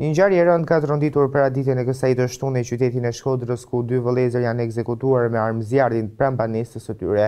Një ngjarje e rëndë ka tronditur paraditen e kësaj të shtune në qytetin e Shkodrës, ku dy vëllezër janë ekzekutuar me armë zjarri pranë banesës së tyre.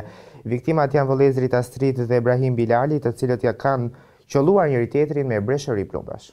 Viktimat janë vëllezërit Astrit dhe Ibrahim Bilali, të cilët ia kanë qëlluar njëri-tjetrin me breshëri plumbash.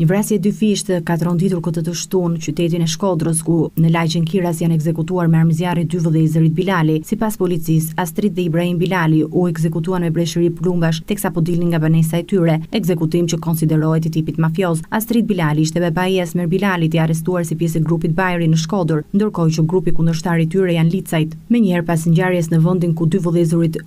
Një vrasje dyfishtë ka tronditur këtë të shtunë qytetin e Shkodrës, ku në lagjen Kiras janë ekzekutuar me armë zjarri dy vëllezërit Bilali, sipas policisë, Astrit dhe Ibrahim Bilali u ekzekutuan me breshëri plumbash teksa po dilnin nga banesa e tyre, ekzekutim që konsiderohet i tipit mafioz. Astrit Bilali ishte babai i Asmer Bilalit, i arrestuar si pjesë e grupit Bajri në Shkodër, ndërkohë që grupi kundërshtar i tyre janë Licajt. Menjëherë pas ngjarjes në vendin ku dy vëllezërit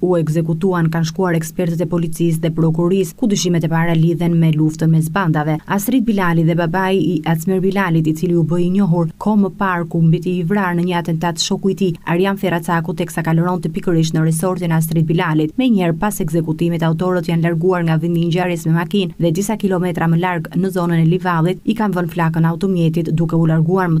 u ekzekutuan kanë shkuar ekspertët e policisë dhe prokurorisë ku dyshimet e para lidhen me luftën mes bandave. Astrit Bilali dhe babai i Asmer Bilalit i cili u bë i njohur kohë më parë ku mbeti i vrarë në një atentat shoku i tij, Arjan Ferracaku teksa kalëronte pikërisht në resortin e Astrit Bilalit. Menjëherë pas ekzekutimit autorët janë larguar nga vendi i ngjarjes me makinë dhe disa kilometra më larg, në zonën e Livadhit i kanë vënë flakën automjetit duke u larguar më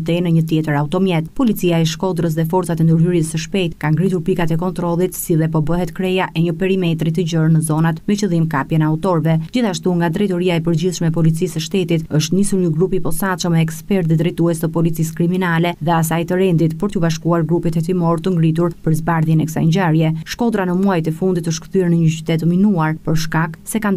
tej në një tjetër automjet. Policia e Shkodrës dhe Forcat e Ndërhyrjes së Shpejtë kanë ngritur pikat e kontrollit si dhe po bëhet krehja e një perimetri të gjerë në zonat me qëllim kapjen e autorëve. Gjithashtu nga Drejtoria e Përgjithshme e Policisë së Shtetit është nisur një grup i posaçëm me ekspertë dhe drejtues të Policisë Kriminale dhe asaj të rendit për t'iu bashkuar grupit hetimor të ngritur për zbardhjen e kësaj ngjarje. Shkodra në muajt e fundit është kthyer në një qytet të minuar për shkak se kanë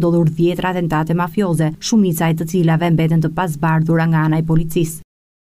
ndodhur dhjetëra atentate mafioze, shumica e të cilave mbeten të pazbardhura nga ana e policisë.